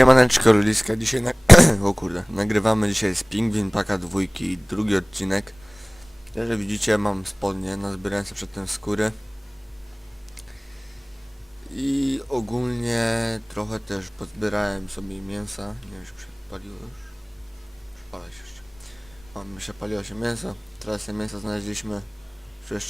Siemaneczko Luliska, dzisiaj na... o kurde, nagrywamy dzisiaj z Pingwin Paka dwójki, drugi odcinek. Jak widzicie mam spodnie, nazbierałem sobie przedtem skóry. I ogólnie trochę też pozbierałem sobie mięsa, nie wiem czy się już. Przepala się jeszcze. Mamy się paliło się mięso, teraz te mięso znaleźliśmy.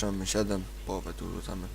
Mamy 7, połowę tu rzucamy.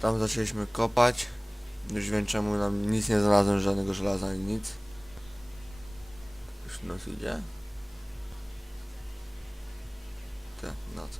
Tam zaczęliśmy kopać. Już wiem czemu nam nic nie znalazłem, żadnego żelaza ani nic. Już noc idzie. Te, noc.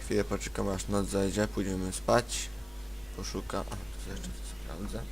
Chwilę poczekam aż noc zajdzie, pójdziemy spać. Poszukam. A, tu jeszcze coś sprawdzę.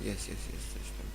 Jest, jest, jest, coś tam.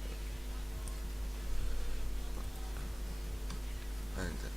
Enter.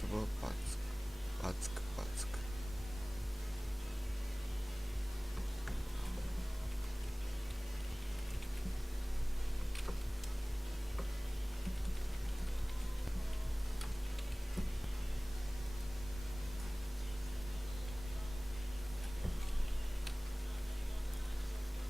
To było pack. Pack, pack.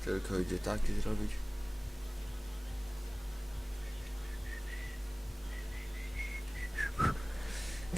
Tylko idzie taki zrobić.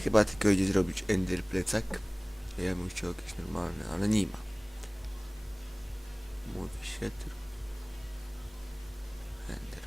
Chyba tylko idzie zrobić ender plecak. Ja bym chciał jakiś normalny, ale nie ma. Się tu. Ender.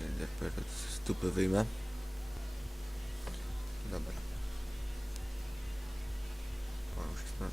Ender plak z dupy wyjmę. Dobra. Jest noc.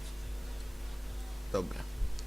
Dobra.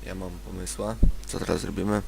Ja mam pomysła. Co teraz zrobimy?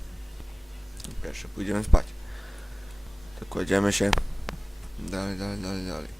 Pierwsze pójdziemy spać. To kładziemy się. Dalej, dalej, dalej, dalej.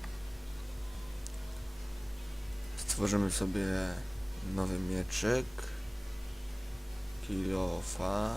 Stworzymy sobie nowy mieczyk. Kilofa.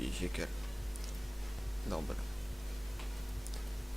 I siekier. Dobra.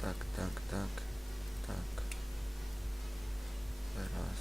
Tak, tak, tak. Tak. Teraz.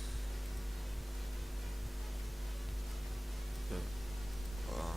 Dwa.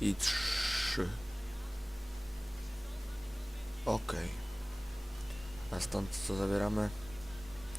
I trzy. Okej. A stąd co zabieramy?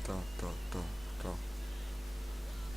To, to, to, to.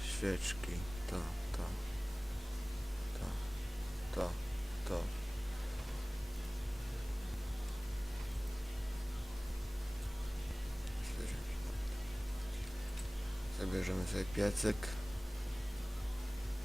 Świeczki. To, to. To, to, to. Zabierzemy sobie piecyk.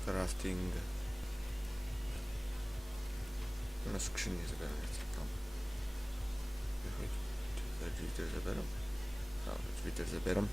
Crafting. Na skrzyni zabieram piecyk. Wychodź. Te drzwi też zabieram.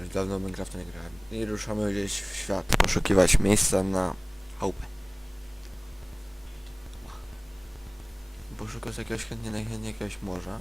Już dawno Minecrafta nie grałem. I ruszamy gdzieś w świat, poszukiwać miejsca na chałupę. Poszukać jakiegoś chętnie, najchętniej jakiegoś morza.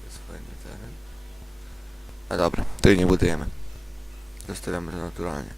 To jest fajny teren. A dobra, to nie budujemy. Zostawiamy to naturalnie.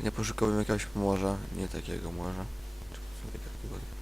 Nie poszukałbym jakiegoś morza, nie takiego morza. Czy w sumie takiego?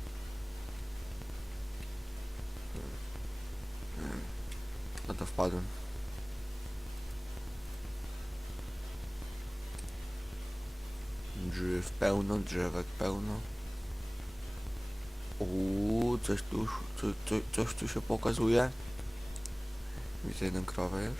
No to wpadłem. Drzew pełno, drzewek pełno. Uuu, coś tu, co, co, coś tu się pokazuje. Widzę jedną krowę już.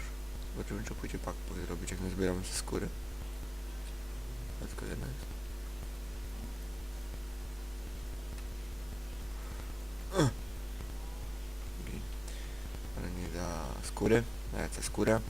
Zobaczymy, czy pójdzie pak zrobić, jak nazbieramy ze skóry. A tylko jedna jest. Ugh. Okej. Ale nie da skóry. Chcę skórę.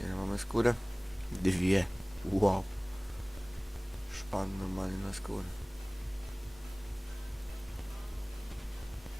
Ile mamy skórę? Dwie. Wow. Szpan normalnie na skórę.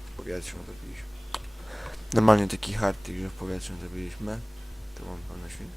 W powietrzu zrobiliśmy. Normalnie taki hardtik, że w powietrzu zrobiliśmy. Tu mam pełno świn.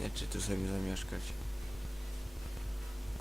Nie, czy tu sobie zamieszkać.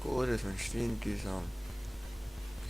Kury są, świnki są.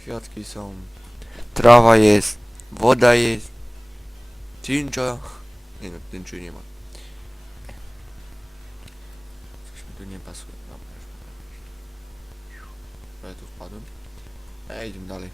Kwiatki są. Trawa jest. Woda jest. Cincza. Nie no, tynczy nie ma. Coś mi tu nie pasuje. Dobra, już. Ja tu wpadłem. Ej, idziemy dalej.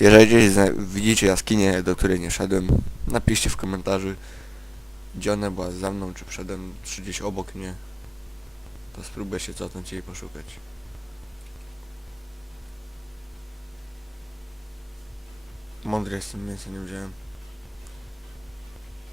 Jeżeli gdzieś widzicie jaskinię, do której nie szedłem, napiszcie w komentarzu, gdzie ona była za mną, czy przede mną, czy gdzieś obok mnie. To spróbuję się cofnąć i jej poszukać. Mądry jestem, mięsa nie wziąłem.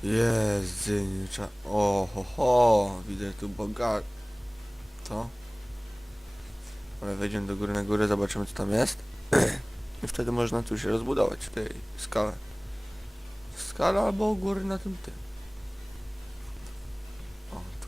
Jezdzynicza. O, ho, ho, widzę tu bogato. Ale wejdziemy do góry na górę, zobaczymy co tam jest. I wtedy można tu się rozbudować w tej skale. Skala albo góry na tym tym.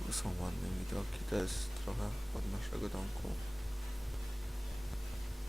Tu są ładne widoki, to jest trochę od naszego domku.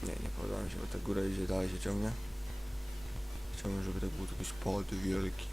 Nie, nie podoba mi się, bo ta góra idzie dalej się ciągnie. Chciałbym, żeby to był jakiś pod wielki.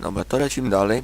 Dobra, to lecimy dalej.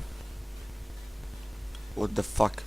What the fuck?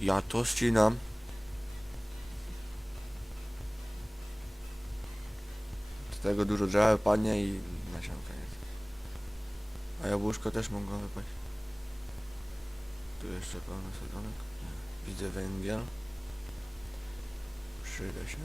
Ja to ścinam. Z tego dużo drzewa padnie i nasionka jest. A jabłuszko też mogą wypaść. Tu jeszcze pełno sadzonek. Widzę węgiel. Przyda się.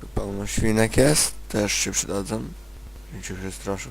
Tu pełno świnek jest. Też się przydadzą. Niech się przestraszy.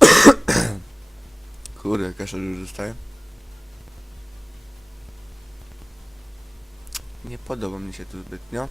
Kurde, kasza już zostaje. Nie podoba mi się tu zbytnio.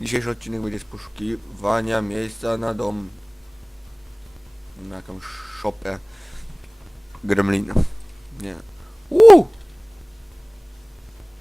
Dzisiejszy odcinek będzie z poszukiwania miejsca na dom. Na jakąś szopę gremlina. Nie. Uuu!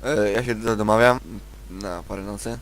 E, ja się tutaj domawiam na parę nocy.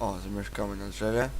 O, zamieszkamy na drzewie.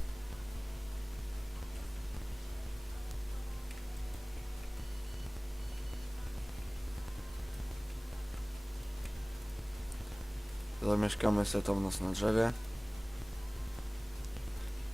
Zamieszkamy sobie u nas na drzewie.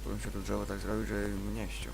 Bym się to drzewo tak zrobił, że mnie ściął.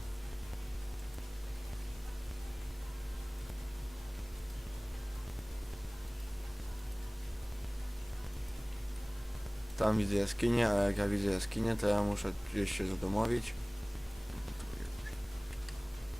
Tam widzę jaskinię, a jak ja widzę jaskinię, to ja muszę gdzieś się zadomowić.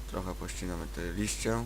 Trochę pościnamy te liście.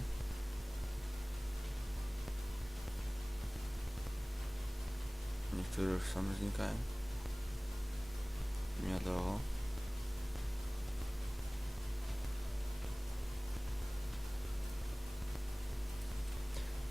Niektóre już same znikają. Miodowo.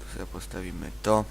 Tu sobie postawimy to.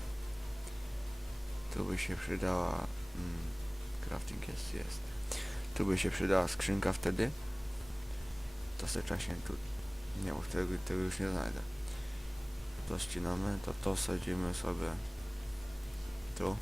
Tu by się przydała... Mm, crafting jest, jest. Tu by się przydała skrzynka wtedy. To sobie czaśnie tu... Nie, bo tego, tego już nie znajdę. To ścinamy, to to sadzimy sobie tu.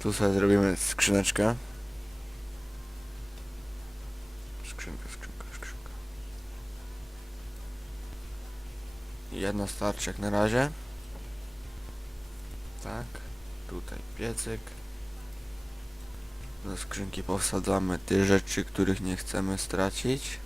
Tu sobie zrobimy skrzyneczkę. Skrzynka, skrzynka, skrzynka. Jedna starczy jak na razie. Tak. Tutaj piecyk. Do skrzynki powsadzamy te rzeczy, których nie chcemy stracić.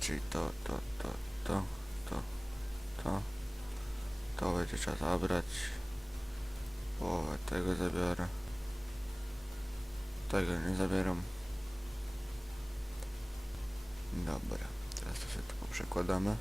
Czyli to, to, to, to, to, to. To będzie trzeba zabrać. Połowę tego zabiorę. Tego nie zabieram. Dobra, teraz to sobie tu poprzekładamy.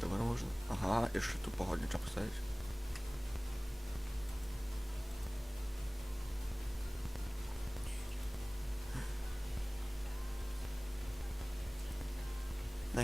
Dobra, można. Aha, jeszcze tu pochodnie trzeba postawić.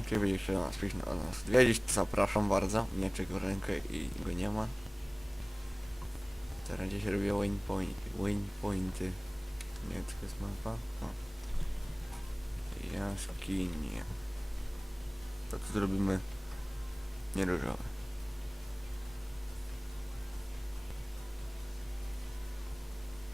Jak będzie chciał nas przyjść na nas odwiedzić, to zapraszam bardzo. Mieczek w rękę i go nie ma. Teraz gdzieś robię waypoint, waypointy. Nie wiem, czy to jest mapa. O. Jaskinie. To tu zrobimy nie.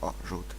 O, żółty.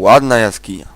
Ładna jaskinia.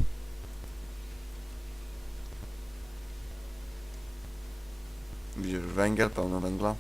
Widzisz węgiel, pełno węgla.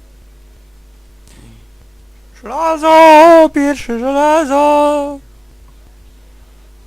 Żelazo! Pierwsze żelazo!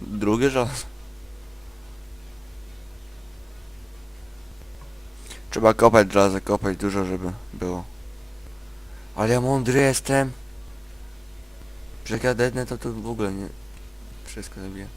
Drugie żelazo. Trzeba kopać żelazo, kopać dużo, żeby było. Ale ja mądry jestem. Dednę, to to w ogóle nie... Wszystko zabiję.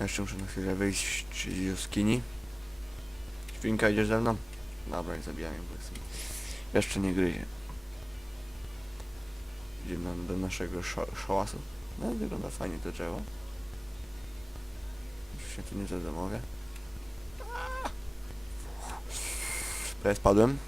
Jeszcze muszę na chwilę wyjść z jaskini. Świnka idziesz ze mną? Dobra, nie zabijam jej, bo jestem... Jeszcze nie gryzie. Idziemy do naszego szo szołasu. No wygląda fajnie to drzewo. Już się tu nie zadomowię. Prawie spadłem.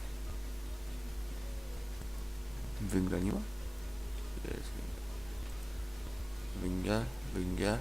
Węgiel? Węgiel, węgiel.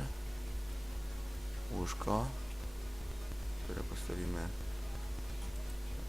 Łóżko. Które postawimy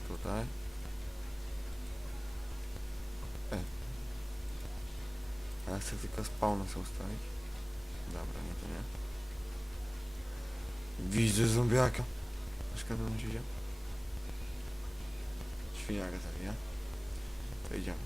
tutaj. E. A ja chcę tylko spawna sobie ustawić. Dobra, nie to nie. Widzę zombiaka. Szkoda, bym się. Świniaka zabija. To idziemy.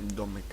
Domek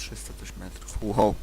300 coś metrów. Wow.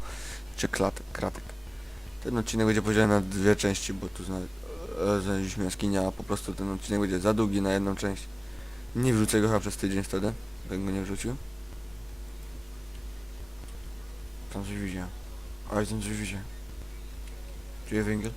Czy klatek, kratek. Ten odcinek będzie podzielony na dwie części, bo tu zna znaleźliśmy jaskinia, a po prostu ten odcinek będzie za długi na jedną część. Nie wrzucę go chyba przez tydzień wtedy. Bym go nie wrzucił. Tam coś widziałem. Oj, tam coś widziałem. Czuję węgiel.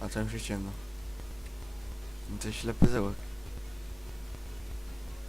A tam się ciemno. No To jest ślepy zełek.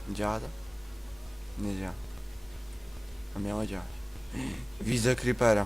Działa to? Nie działa. A miała działać. Widzę creepera.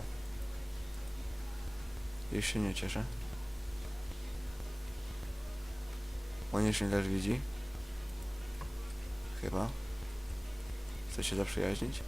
Już się nie cieszę. Koniecznie też widzi. Chyba. Chce się zaprzyjaźnić?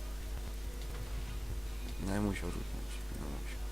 No i musiał rzucnąć. No musiał.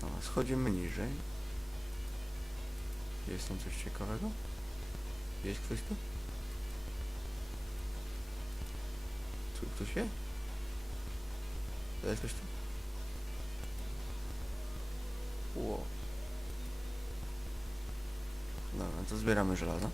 Dobra, schodzimy niżej. Jest tam coś ciekawego? Jest ktoś tu? Tu ktoś jest? Ktoś tu? Ło. Dobra, to zbieramy żelazo.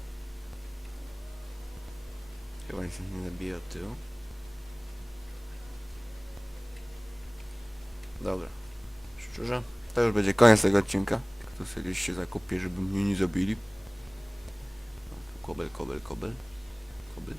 Chyba nic nie zabije od tyłu. Dobra. Szczerze, to już będzie koniec tego odcinka. To sobie gdzieś się zakupię, żeby mnie nie zabili. Kobel, kobel, kobel. Kobel.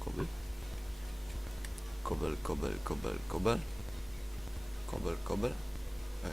Kobel. Kobel, kobel, kobel, kobel. Kobel, kobel. Ej,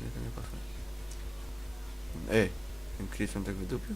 mnie to nie pasuje. Ej, ten Christian tak wydupił?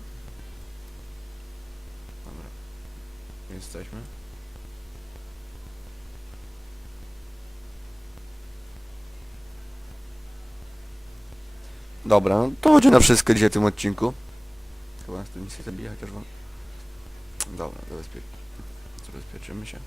Dobra. Jesteśmy. Dobra, no to będzie na wszystko dzisiaj w tym odcinku. Chyba nas tu nic nie zabija, chociaż wam... Dobra, zabezpie... zabezpieczymy się.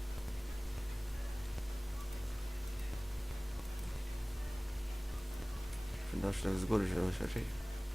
Tak z góry się zabezpieczyć.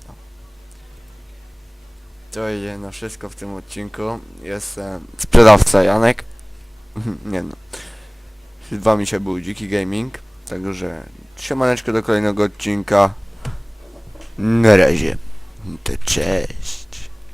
O. To idzie na wszystko w tym odcinku. Jest e, sprzedawca Janek. nie no. Z wami się był Dziki Gaming. Także siemaneczko do kolejnego odcinka. Na razie. To cześć.